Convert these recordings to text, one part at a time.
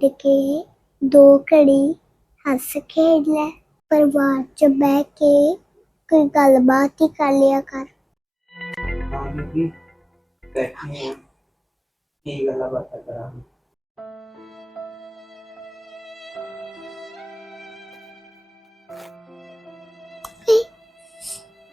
ਛੱਡ ਕੇ ਦੋ ਘੜੀ ਹੱਸ ਖੇਡ ਲੈ ਪਰਿਵਾਰ ਚ ਬਹਿ ਕੇ ਕੋਈ ਗੱਲਬਾਤ ਹੀ ਕਰ ਲਿਆ ਕਰ। ਹਾਂ ਬੀਬੀ ਬੈਠੀ ਹਾਂ। ਕੀ ਗੱਲਾਂ ਬਾਤਾਂ ਕਰਾਂਗੇ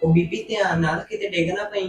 ਉਹ ਬੀਬੀ ਧਿਆਨ ਨਾਲ ਕਿਤੇ ਡਿੱਗ ਨਾ ਪਈ।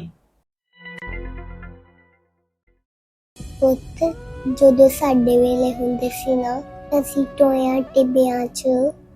ਪੁੱਤ ਜਦੋਂ ਸਾਡੇ ਵੇਲੇ ਹੁੰਦੇ ਸੀ ਨਾ, ਅਸੀਂ ਟੋਇਆਂ ਟਿੱਬਿਆਂ 'ਚ,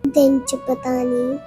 ਦਿਨ 'ਚ ਪਤਾ ਨਹੀਂ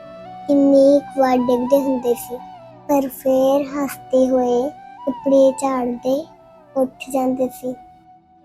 ਕਿੰਨੇ ਕੁ ਵਾਰ ਡਿੱਗਦੇ ਹੁੰਦੇ ਸੀ। ਪਰ ਫੇਰ ਹੱਸਦੇ ਹੋਏ ਕੱਪੜੇ ਝਾੜਦੇ ਉੱਠ ਜਾਂਦੇ ਸੀ।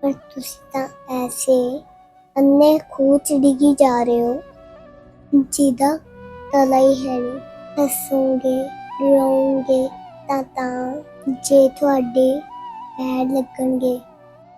ਪਰ ਤੁਸੀਂ ਤਾਂ ਐਸੇ ਅੰਨੇ ਖੂਹ 'ਚ ਡਿੱਗੀ ਜਾ ਰਹੇ ਹੋ, ਜਿਹਦਾ ਤਲਾ ਹੀ ਹੈ ਨਹੀਂ। ਹੱਸੋਗੇ, ਰੋਂਗੇ ਤਾਂ ਤਾਂ ਜੇ ਤੁਹਾਡੇ ਪੈਰ ਲੱਗਣਗੇ।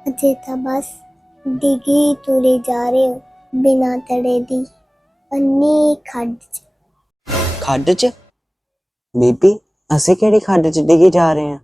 ਅਜੇ ਤਾਂ ਬਸ ਡਿੱਗੀ ਤੁਰੇ ਜਾ ਰਹੇ ਹੋ ਬਿਨਾਂ ਤੜੇ ਦੀ। ਅੰਨੀ ਖੱਡ 'ਚ। ਖੱਡ 'ਚ? ਬੀਬੀ ਅਸੀਂ ਕਿਹੜੀ ਖੱਡ 'ਚ ਡਿੱਗੀ ਜਾ ਰਹੇ ਹਾਂ?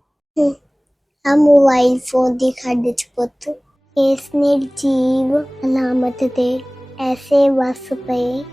ਆ ਮੋਬਾਈਲ ਫੋਨ ਦੀ ਖੱਡ 'ਚ ਪੁੱਤ। ਇਸ ਨੇ ਜੀਵ ਅਲਾਮਤ ਤੇ ਐਸੇ ਵਸ ਪਏ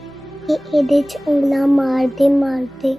ਕਿ ਇਹਦੇ 'ਚ ਉਂਗਲਾਂ ਮਾਰਦੇ ਮਾਰਦੇ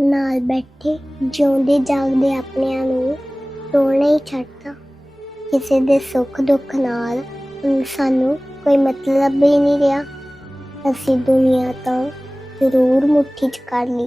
ਨਾਲ ਬੈਠੇ ਜਿਉਂਦੇ ਜਾਗਦੇ ਆਪਣਿਆਂ ਨੂੰ ਤੋੜਨਾ ਹੀ ਛੱਡਤਾ। ਕਿਸੇ ਦੇ ਸੁੱਖ ਦੁੱਖ ਨਾਲ ਸਾਨੂੰ ਕੋਈ ਮਤਲਬ ਹੀ ਨਹੀਂ ਰਿਹਾ। ਅਸੀਂ ਦੁਨੀਆ ਤਾਂ ਜ਼ਰੂਰ ਮੁੱਠੀ 'ਚ ਕਰ ਲਈ,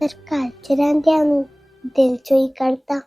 ਪਰ ਘਰ 'ਚ ਰਹਿੰਦਿਆਂ ਨੂੰ ਦਿਲ 'ਚੋਂ ਹੀ ਕੱਢਤਾ।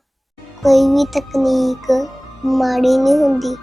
ਕੋਈ ਵੀ ਤਕਨੀਕ ਮਾੜੀ ਨਹੀਂ ਹੁੰਦੀ।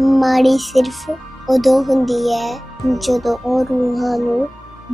ਮਾੜੀ ਸਿਰਫ ਉਦੋਂ ਹੁੰਦੀ ਹੈ ਜਦੋਂ ਉਹ ਰੂਹਾਂ ਨੂੰ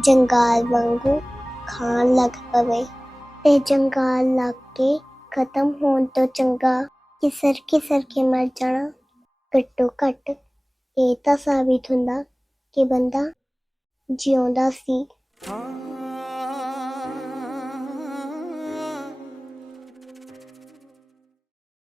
ਜੰਗਾਲ ਵਾਂਗੂ ਖਾਣ ਲੱਗ ਪਵੇ। ਤੇ ਜੰਗਾਲ ਲੱਗ ਕੇ ਖਤਮ ਹੋਣ ਤੋਂ ਚੰਗਾ ਕਿ ਸਰਕੇ ਸਰਕੇ ਮਰ ਜਾਣਾ। ਘੱਟੋ ਘੱਟ ਇਹ ਤਾਂ ਸਾਬਿਤ ਹੁੰਦਾ ਕਿ ਬੰਦਾ ਜਿਉਂਦਾ ਸੀ।